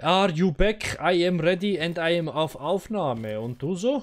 Are you back? I am ready and I am auf Aufnahme. Und du so?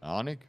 Anik?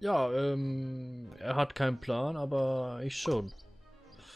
Ja, ähm, er hat keinen Plan, aber ich schon.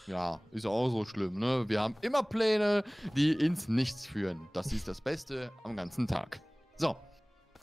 Ja, ist auch so schlimm, ne? Wir haben immer Pläne, die ins Nichts führen. Das ist das Beste am ganzen Tag. So.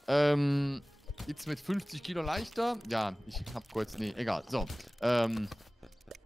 Ähm, jetzt mit 50 Kilo leichter. Ja, ich hab kurz, nee, egal. So. Ähm.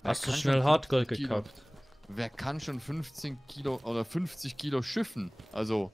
Hast du schnell Hardgold 50 Kilo- gekauft? Wer kann schon 15 Kilo oder 50 Kilo schiffen? Also.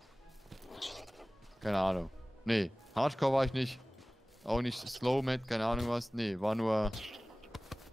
Keine Ahnung. Nee, Hardcore war ich nicht. Auch nicht Slow Med, keine Ahnung was. Nee, war nur.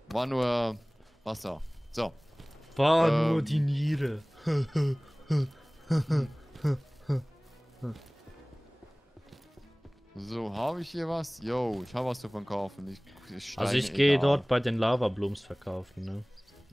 War nur Wasser. So. War Ähm. nur die Niere. So, habe ich hier was? Yo, ich habe was zu verkaufen. Ich, ich Also ich gehe dort bei den Lava Blooms verkaufen, ne?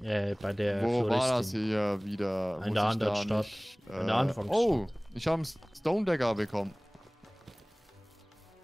Äh, bei der Wo war das Floristin. hier wieder? In Muss der anderen Stadt. nicht, In der äh, Anfangsstadt. Oh, ich habe einen Stone Dagger bekommen.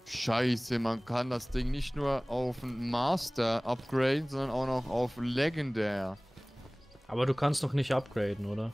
Scheiße, man kann das Ding nicht nur auf einen Master upgraden, sondern auch noch auf Legendär. Aber du kannst noch nicht upgraden, oder?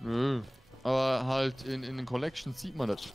Nö. Aber halt in, in den Collections sieht man das.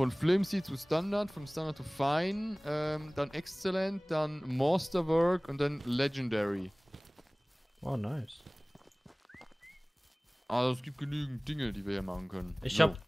Von Flimsy zu Standard, von Standard zu Fine, ähm, dann Excellent, dann Masterwork und dann Legendary. Oh, nice. Also es gibt genügend Dinge, die wir hier machen können. Ich So. hab...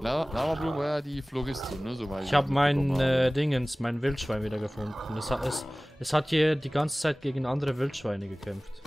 La Lavablume war ja die Floristin, ne? Soweit Ich habe das mein äh. Dingens, mein Wildschwein wieder gefunden. Es hat, es, es hat hier die ganze Zeit gegen andere Wildschweine gekämpft.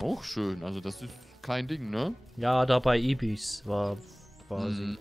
Auch schön, also das ist kein Ding, ne? Ja, da bei Ibis war, sie. Mhm.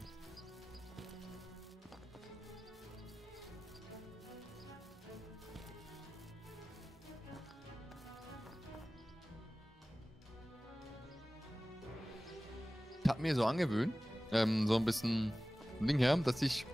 Ich habe mir so angewöhnt, ähm, so ein bisschen ein Ding her, dass ich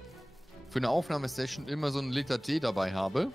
für eine Aufnahmesession immer so einen Liter Tee dabei habe.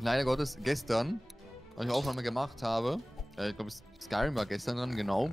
Leider Gottes, gestern, als ich Aufnahme gemacht habe, äh, ich glaube, Skyrim war gestern dran, genau,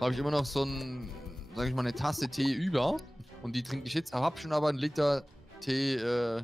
habe ich immer noch so ein, sag ich mal, eine Tasse Tee über. Und die trinke ich jetzt. Habe schon aber einen Liter Tee äh,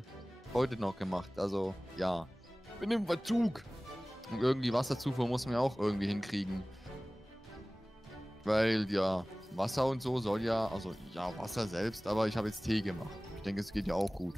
heute noch gemacht. Also, ja. Bin im Verzug. Und irgendwie Wasserzufuhr muss man ja auch irgendwie hinkriegen. Weil, ja, Wasser und so soll ja, also, ja, Wasser selbst, aber ich habe jetzt Tee gemacht. Ich denke, es geht ja auch gut.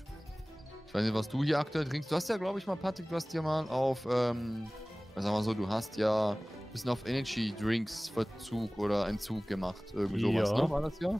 Ich weiß nicht, was du hier aktuell trinkst. Du hast ja, glaube ich, mal, Patrick, du hast ja mal auf, ähm, sagen wir so, du hast ja ein bisschen auf Energy Drinks Verzug oder Entzug gemacht. Irgendwie sowas, Ja. ne? War das ja?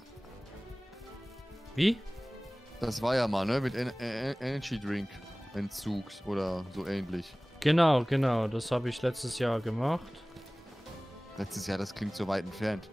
Wie? Das war ja mal, ne? Mit en en Energy Drink Entzug oder so ähnlich. Genau, genau. Das habe ich letztes Jahr gemacht. Letztes Jahr, das klingt so weit entfernt.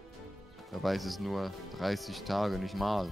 Dabei ist es nur 30 Tage, nicht mal.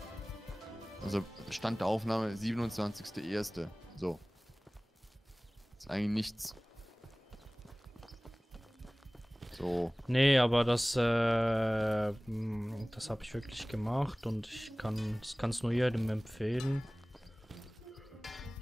Also Stand der Aufnahme 27.01. So. Ist eigentlich nichts. So. Nee, aber das, äh, mh, das habe ich wirklich gemacht und ich kann es nur jedem empfehlen.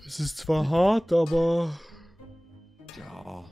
Es ist zwar hart, aber Ja.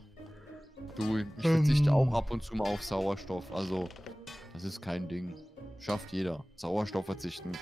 Du, ich verzichte Ähm. auch ab und zu mal auf Sauerstoff. Also, das ist kein Ding. Schafft jeder. Sauerstoff verzichten.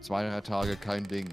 Zwei, drei Tage kein Ding.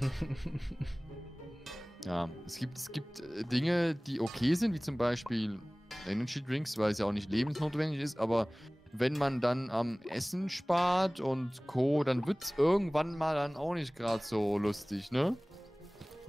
ja, es gibt, es gibt äh, Dinge, die okay sind, wie zum Beispiel Energy Drinks, weil es ja auch nicht lebensnotwendig ist, aber wenn man dann am Essen spart und Co., dann wird es irgendwann mal dann auch nicht gerade so lustig, ne?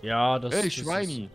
ja, das, Ey, das Schweini! Ist,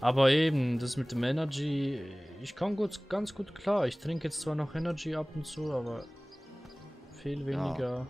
aber eben, das mit dem Energy, ich komme gut, ganz gut klar. Ich trinke jetzt zwar noch Energy ab und zu, aber viel weniger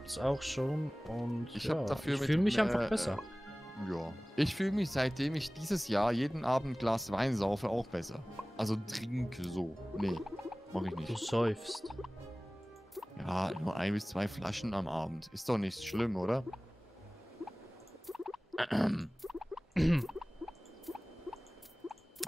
als auch schon. Und Ich ja, ich fühle mich äh, einfach besser. Ja. Ich fühle mich, seitdem ich dieses Jahr jeden Abend Glas Wein saufe, auch besser. Also trinke so. Nee, mach ich Du nicht. säufst. Ja, nur ein bis zwei Flaschen am Abend. Ist doch nicht schlimm, oder?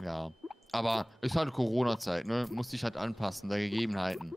ja. Aber ist halt Corona-Zeit, ne? Muss dich halt anpassen, der Gegebenheiten.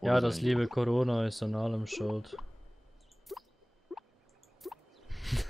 Ja, Oder das nicht? liebe Corona ist an allem schuld.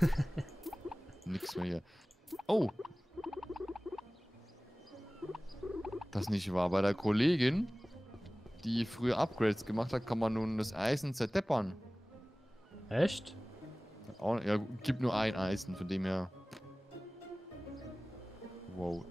Nix mehr hier. Oh. Das nicht wahr. Bei der Kollegin die früher Upgrades gemacht hat, kann man nun das Eisen zerdeppern. Echt? Ja, gibt nur ein Eisen, von dem her. Wow.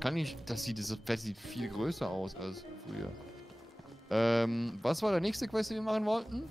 Kann ich. Das sieht, das Fett sieht viel größer aus als früher. Ähm, was war der nächste Quest, die wir machen wollten?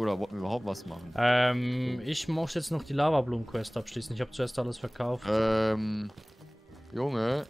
Oder wollten wir überhaupt was machen? Ähm, ich muss jetzt noch die Lavablumen-Quest abschließen. Ich habe zuerst alles verkauft. Ähm, Junge,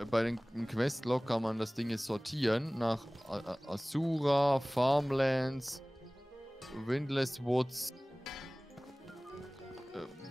äh, bei den Questlog kann man das Ding jetzt sortieren nach Asura, Farmlands, Windless Woods,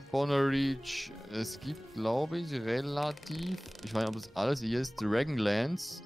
Bonner Reach. Es gibt, glaube ich, relativ. Ich meine, ob das alles hier ist. Dragonlands,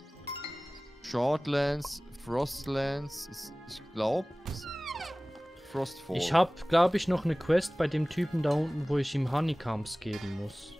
Shortlands, Frostlands. Ich glaube, Frostfall. Ich habe, glaube ich, noch eine Quest bei dem Typen da unten, wo ich ihm Honeycombs geben muss.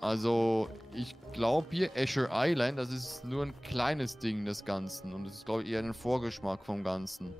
Also, ich glaube hier Asher Island, das ist nur ein kleines Ding des Ganzen. Und das ist, glaube ich, eher ein Vorgeschmack vom Ganzen.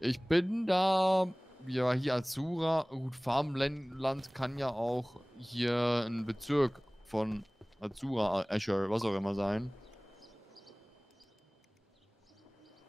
Ich bin da ja, hier Azura, gut, Farmland kann ja auch hier ein Bezirk von Azura, Asher, was auch immer sein.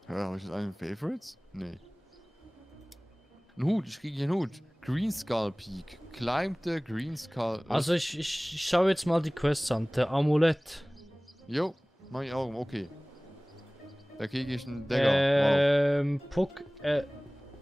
Ja, habe ich das einen Favorites? Nee. Ein Hut, ich kriege hier einen Hut. Green Skull Peak. Climb the Green Skull. Also ich, ich, ich schaue jetzt mal die Quests an. Der Amulett. Jo, mach ich auch, okay. Da kriege ich einen Dagger. Ähm, wow. Puck, äh,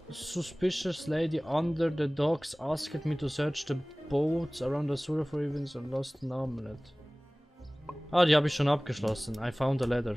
suspicious lady under the docks asked me to search the boats around the Sura for events and lost an amulet. Ah, die habe ich schon abgeschlossen. I found a letter.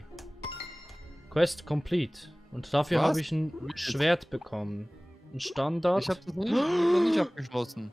Quest complete. Und dafür habe ich ein Schwert bekommen. Ein Standard. Ich habe das nicht, noch nicht abgeschlossen.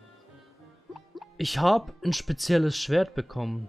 Ich habe ein spezielles Schwert bekommen.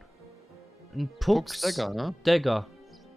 Ein Pux, Pux Dagger, ne? Dagger.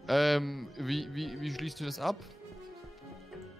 Ähm, wie, wie, wie schließt du das ab?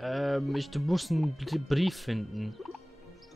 Ähm, ich, du musst einen Brief finden.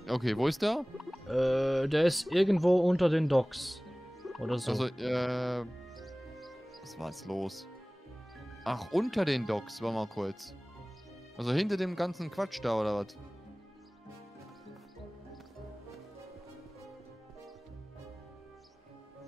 Okay, wo ist der? Äh, der ist irgendwo unter den Docks. Oder so. Also, äh... Was war jetzt los? Ach, unter den Docks, war mal kurz. Also hinter dem ganzen Quatsch da, oder was?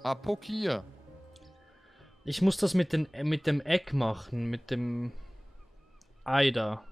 Ah, Puck hier. Ich muss das mit, den, mit dem Eck machen, mit dem Ei da.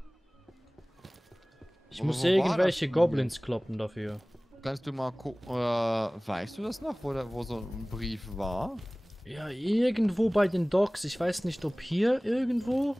Ich wo, muss irgendwelche Goblins kloppen dafür. Kannst du mal gucken, oder weißt du das noch, wo, da, wo so ein Brief war? Ja, irgendwo bei den Docks. Ich weiß nicht, ob hier irgendwo.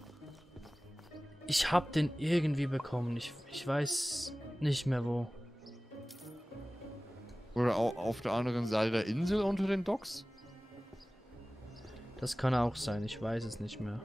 Ich hab den irgendwie bekommen. Ich, ich weiß nicht mehr wo. Oder auf der anderen Seite der Insel unter den Docks? Das kann auch sein, ich weiß es nicht mehr.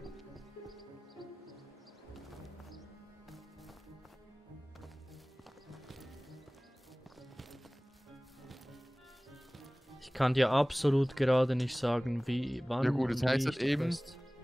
Kann dir absolut gerade nicht sagen, wie, wann. Ja gut, das heißt halt eben,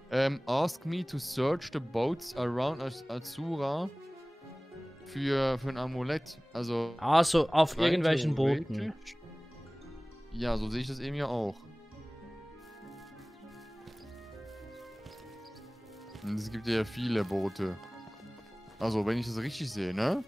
ähm, ask me to search the boats around Azura für, für ein Amulett. Also. Also auf irgendwelchen Booten. Ja, so sehe ich das eben ja auch. Und es gibt ja viele Boote. Also, wenn ich das richtig sehe, ne?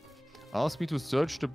Ask me to search the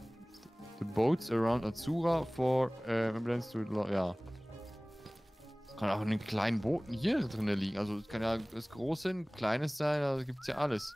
The boats around Azura for äh, to ja. Kann auch in den kleinen Booten hier drin liegen. Also es kann ja das große, ein kleines sein, also gibt's ja alles.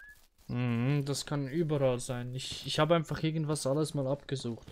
Mhm, das kann überall sein. Ich, ich habe einfach irgendwas alles mal abgesucht.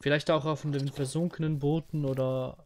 Vielleicht auch auf den versunkenen Booten oder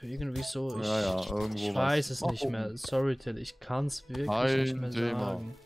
irgendwie so. Ich, ja, ja, ich weiß es nicht mehr. Sorry, Till, ich kann es wirklich Kein nicht mehr Thema. sagen.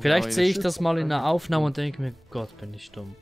Vielleicht sehe ich das mal in der Aufnahme und denke mir, Gott, bin ich dumm.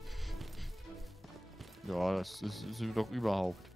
Ja, das ist, ist doch überhaupt.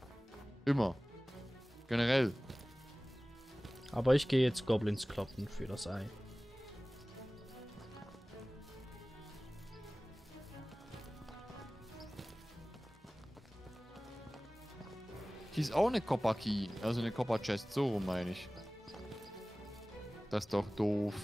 Immer. Generell. Aber ich gehe jetzt Goblins kloppen für das Ei. Hier ist auch eine Copper Key. Also eine Copper Chest. So rum meine ich. Das ist doch doof.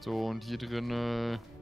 So, und hier drin... Äh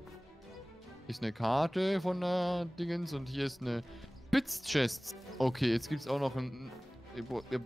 ist eine Karte von der Dingens und hier ist eine Bits-Chest. Okay, jetzt gibt es auch noch ein...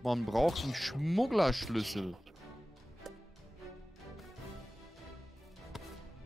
Man braucht einen Schmugglerschlüssel.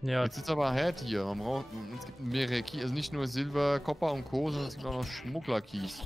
Ja. Jetzt ist aber Herd hier. Man braucht... Es gibt mehrere Keys. Also nicht nur Silber, Copper und Co., sondern es gibt auch noch Schmuggler-Keys.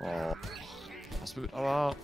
Oh. Das wird aber...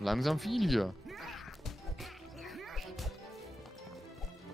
langsam viel hier.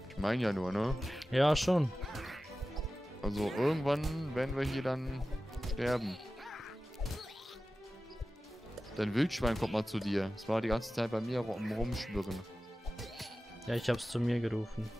Ich meine ja nur, ne? Ja, schon. Also irgendwann werden wir hier dann sterben. Dein Wildschwein kommt mal zu dir. Es war die ganze Zeit bei mir rum, rumschwirren. Ja, ich hab's zu mir gerufen.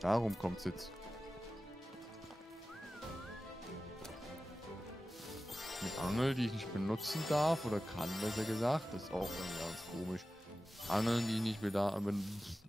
Darum kommt's jetzt. Eine Angel, die ich nicht benutzen darf oder kann, besser gesagt. Das ist auch ganz komisch. Angeln, die ich nicht bedarf,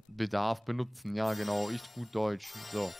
bedarf benutzen. Ja, genau. Ich gut Deutsch. So.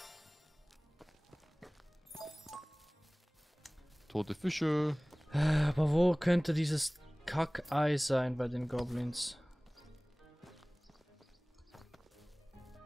Tote Fische. Aber wo könnte dieses Kackei sein bei den Goblins?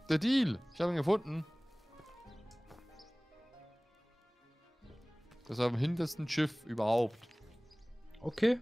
Der Deal. Ich habe ihn gefunden. Das am hintersten Schiff überhaupt. Okay.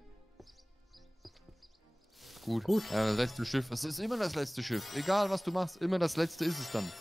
Gut. Gut. Ja, das letzte Schiff. Es ist immer das letzte Schiff. Egal was du machst, immer das letzte ist es dann.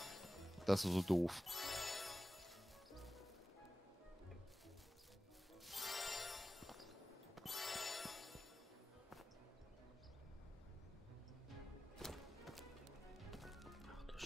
Das ist so doof.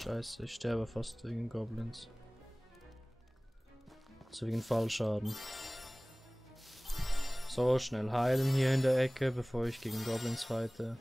Scheiße, ich sterbe fast wegen Goblins. Also wegen Fallschaden. So, schnell heilen hier in der Ecke, bevor ich gegen Goblins fighte.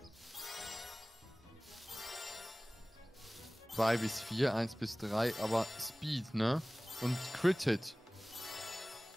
2 bis 4, 1 bis 3, aber Speed, ne? Und Crit Hit.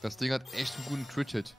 Das Ding hat echt einen guten Crit Hit.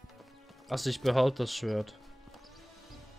Also ich behalte das Schwert.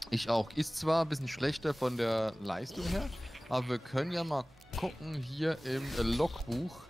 Ich auch. Ist zwar ein bisschen schlechter von der Leistung her, aber wir können ja mal gucken hier im Logbuch.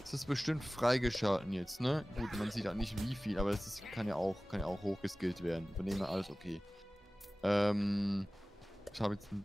Das ist bestimmt freigeschalten jetzt, ne? Gut, man sieht auch nicht wie viel, aber das ist, kann ja auch, kann ja auch hochgeskillt werden. Übernehmen wir alles okay. Ähm, ich habe jetzt einen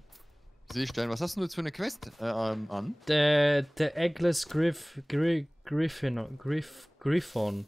Seestern. Was hast du jetzt für eine Quest äh, ähm, an? Der, der Eggless Griff, Gri, Griffin, Griff, Griffon.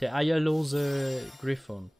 Der eierlose Griffon.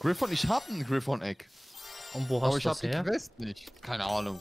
Griffon? Ich hab einen Griffon-Egg. Und wo hast Aber ich hab her? die Quest nicht. Keine Ahnung.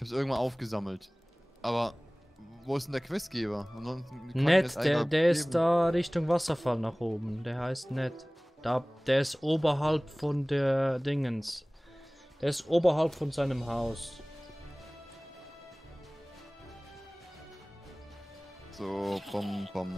Ich hab's irgendwann aufgesammelt. Aber wo ist denn der Questgeber? Ansonsten das der, der ist da Richtung Wasserfall nach oben. Der heißt Nett. Da, der ist oberhalb von der Dingens. Der ist oberhalb von seinem Haus. So, bom, bom.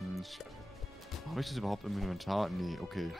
Hm, Habe ich das überhaupt im Inventar? Nee, okay.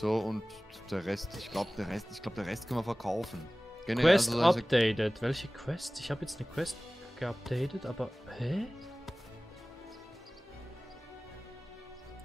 So, und der Rest, ich glaube, der Rest, ich glaube, der Rest können wir verkaufen. Generell, Quest also, also, updated. Welche Quest? Ich habe jetzt eine Quest geupdatet, aber hä?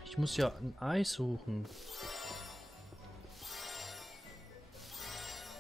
Ich muss ja ein Ei suchen.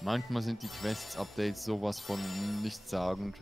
manchmal sind die Quests-Updates sowas von nichtssagend.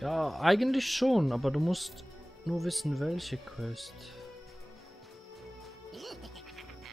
Ja, eigentlich schon, aber du musst nur wissen, welche Quest.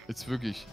Jetzt wirklich.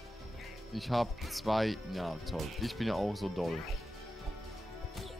Ich habe zwei. Ja, toll. Ich bin ja auch so doll.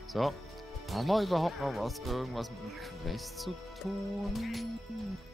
So. Haben wir überhaupt noch was, irgendwas mit dem Quest zu tun?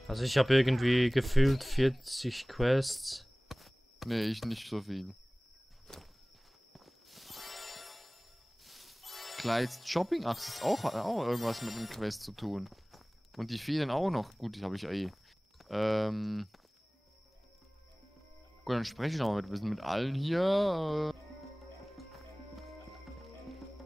Also ich habe irgendwie gefühlt 40 Quests. Nee, ich nicht so viel. Clydes Shopping Access auch, hat auch irgendwas mit einem Quest zu tun. Und die fehlen auch noch. Gut, die habe ich eh. Ähm. Gut, dann spreche ich nochmal mit. Wir sind mit allen hier. Äh...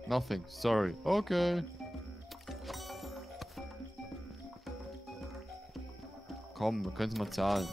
Nothing, sorry. Okay. Komm, wir können es mal zahlen.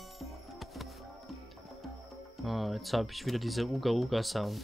Ah, jetzt habe ich wieder diese Uga Uga Sound.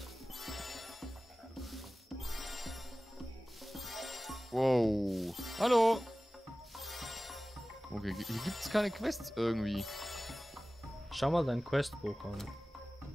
Wow. Hallo. Okay, hier gibt es keine Quests irgendwie. Schau mal dein Questbuch an.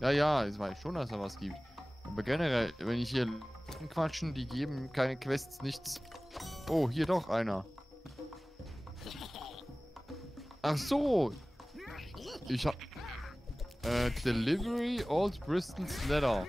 Ja, ja, ich weiß schon, dass da was gibt. Aber generell, wenn ich hier quatschen, die geben keine Quests, nichts. Oh, hier doch einer. Ach so. Ich hab... Äh, Delivery Old Bristol's Letter.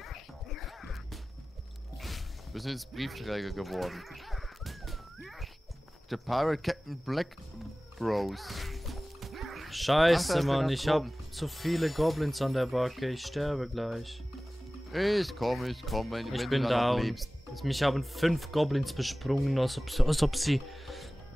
Wir sind jetzt Briefträger geworden. Der Pirate Captain Black Bros. Ach, Scheiße, ist Mann, ich hab drum. zu viele Goblins an der Backe. Ich sterbe gleich. Ich komme, ich komme, wenn, Ich wenn bin du da down. Mich haben fünf Goblins besprungen, als ob, als ob sie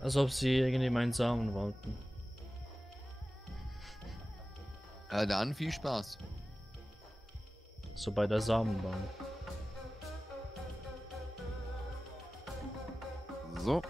Als ob sie irgendwie meinen Samen wollten. Ja, dann viel Spaß. So bei der Samenbank. So.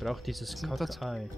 Brauche dieses Kackei.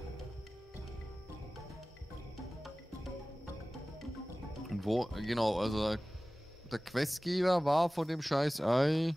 Und wo, genau, also der Questgeber war von dem scheiß Ei.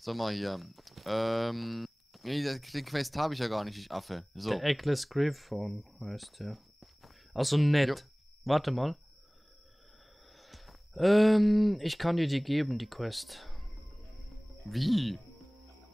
Sag mal hier. Ähm. Nee, den Quest habe ich ja gar nicht, ich Affe. So. Der Eckles Griffon heißt der. Also nett. Jo. Warte mal. Ähm, ich kann dir die geben, die Quest. Wie?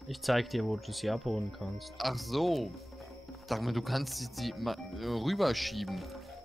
Ich zeig dir, wo du sie abholen kannst. Ach so. Sag mal, du kannst sie, sie rüberschieben.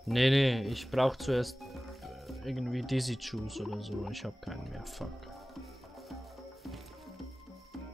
Nee, nee, ich brauch zuerst äh, irgendwie Dizzy Juice oder so. Ich hab keinen mehr. Fuck.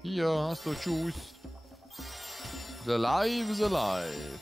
Hier hast du Juice. The life is alive.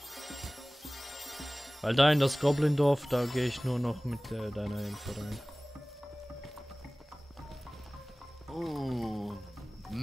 Weil da in das Goblindorf, da gehe ich nur noch mit äh, deiner Hilfe rein.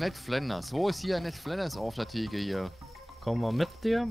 Ned Flanders. Wo ist hier Ned Flanders auf der Theke hier? Komm mal mit dir.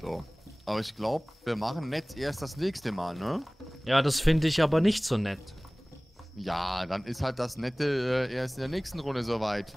So. Aber ich glaube, wir machen Ned erst das nächste Mal, ne? Ja, das finde ich aber nicht so nett. Ja, dann ist halt das Nette äh, erst in der nächsten Runde soweit.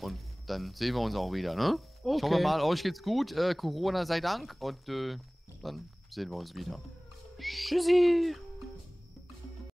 Und dann sehen wir uns auch wieder, ne? Ich hoffe mal, euch geht's gut. Äh, Corona sei Dank. Und äh, dann sehen wir uns wieder. Tschüssi.